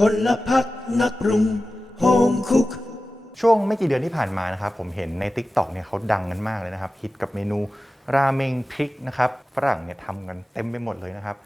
พลพักนักปรุงโฮมคุก ช่วงไม่กี่เดือนที่ผ่านมานะครับผมเห็นใน Tik t o อกเนี่ยเขาดังกันมากเลยนะครับฮิตกับเมนูราเมงพริกนะครับฝรั่งเนี่ยทำกันเต็มไปหมดเลยนะครับ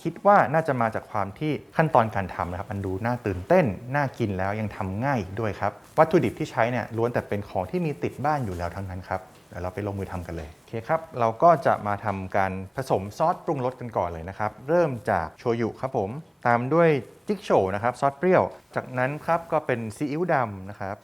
คิดว่าน่าจะมาจากความที่ขั้นตอนการทำนะครับมันดูน่าตื่นเต้น น่ากินแล้วยังทำง่ายอีกด้วยครับ วัตถุดิบที่ใช้เนี่ยล้วนแต่เป็นของที่มีติดบ้านอยู่แล้วทั้งนั้นครับ เดี๋ยวเราไปลงมือทำกันเลยโอเคครับเราก็จะมาทำการผสมซอสปรุงรสกันก่อนเลยนะครับ เริ่มจากโชยุครับผม ตามด้วยจิ๊กโฉนะครับซอสเปรี้ยว จากนั้นครับก็เป็นซีอิ๊วดำนะครับ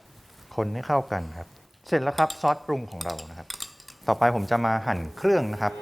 คนให้เข้ากันครับ เสร็จแล้วครับซอสปรุงของเรานะครับ ต่อไปผมจะมาหั่นเครื่องนะครับ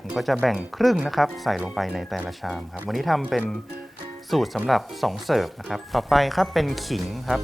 ผมก็จะแบ่งครึ่งนะครับ ใส่ลงไปในแต่ละชามครับ วันนี้ทำเป็นสูตรสำหรับ 2 เสิร์ฟนะครับ ต่อไปครับเป็นขิงครับ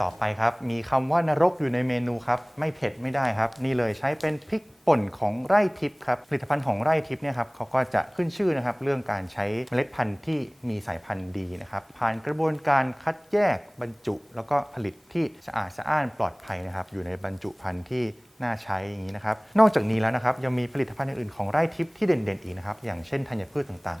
ไปครับ มีคำว่านรกอยู่ในเมนูครับ ไม่เผ็ดไม่ได้ครับ นี่เลยใช้เป็นพริกป่นของไร่ทิพย์ครับ ผลิตภัณฑ์ของไร่ทิพย์เนี่ยครับเขาก็จะขึ้นชื่อนะครับ เรื่องการใช้เมล็ดพันธุ์ที่มีสายพันธุ์ดีนะครับ ผ่านกระบวนการคัดแยกบรรจุ แล้วก็ผลิตที่สะอาดสะอ้านปลอดภัยนะครับ อยู่ในบรรจุภัณฑ์ที่น่าใช้อย่างนี้นะครับ นอกจากนี้แล้วนะครับยังมีผลิตภัณฑ์อื่นๆของไร่ทิพย์ที่เด่นๆอีกนะครับ อย่างเช่นธัญพืชต่าง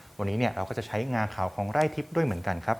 ๆ วันนี้เนี่ยเราก็จะใช้งาขาวของไร่ทิพย์ด้วยเหมือนกันครับ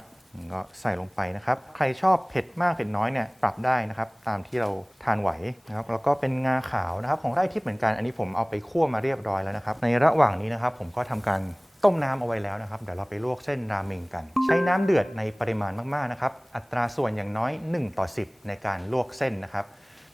ก็ใส่ลงไปนะครับ ใครชอบเผ็ดมากเผ็ดน้อยเนี่ยปรับได้นะครับ ตามที่เราทานไหวนะครับ แล้วก็เป็นงาขาวนะครับ ของไร่ทิพย์เหมือนกัน อันนี้ผมเอาไปคั่วมาเรียบร้อยแล้วนะครับ ในระหว่างนี้นะครับ ผมก็ทำการต้มน้ำเอาไว้แล้วนะครับ เดี๋ยวเราไปลวกเส้นราเมงกัน ใช้น้ำเดือดในปริมาณมากๆนะครับ อัตราส่วนอย่างน้อย 1 ต่อ 10 ในการลวกเส้นนะครับ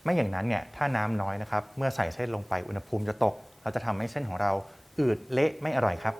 ไม่อย่างนั้นเนี่ยถ้าน้ำน้อยนะครับ เมื่อใส่เส้นลงไปอุณหภูมิจะตก เราจะทำให้เส้นของเราอืดเละไม่อร่อยครับ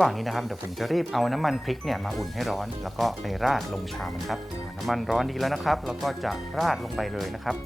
หว่างนี้นะครับเดี๋ยวผมจะรีบเอาน้ำมันพริกเนี่ยมาอุ่นให้ร้อน แล้วก็ไปราดลงชามันครับน้ำมันร้อนดีแล้วนะครับ แล้วก็จะราดลงไปเลยนะครับ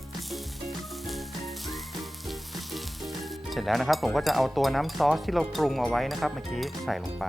เสร็จแล้วนะครับ ผมก็จะเอาตัวน้ำซอสที่เราปรุงเอาไว้นะครับ เมื่อกี้ใส่ลงไป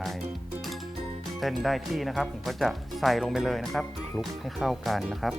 เส้นได้ที่นะครับ ผมก็จะใส่ลงไปเลยนะครับคลุกให้เข้ากันนะครับ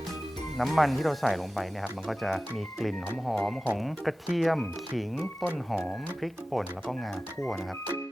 น้ำมันที่เราใส่ลงไปเนี่ยครับมันก็จะมีกลิ่นหอมๆของกระเทียม ขิง ต้นหอม พริกป่นแล้วก็งาคั่วนะครับ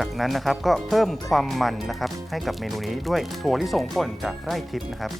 จากนั้นนะครับก็เพิ่มความมันนะครับให้กับเมนูนี้ด้วยถั่วลิสงป่นจากไร่ทิพย์นะครับ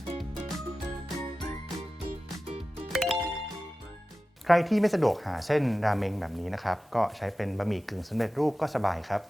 ใครที่ไม่สะดวกหาเส้นราเมงแบบนี้นะครับ ก็ใช้เป็นบะหมี่กึ่งสำเร็จรูปก็สบายครับ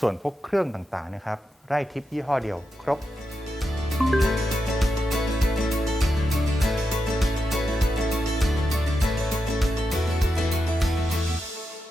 ส่วนพวกเครื่องต่างๆนะครับ ไร่ทิพย์ยี่ห้อเดียวครบ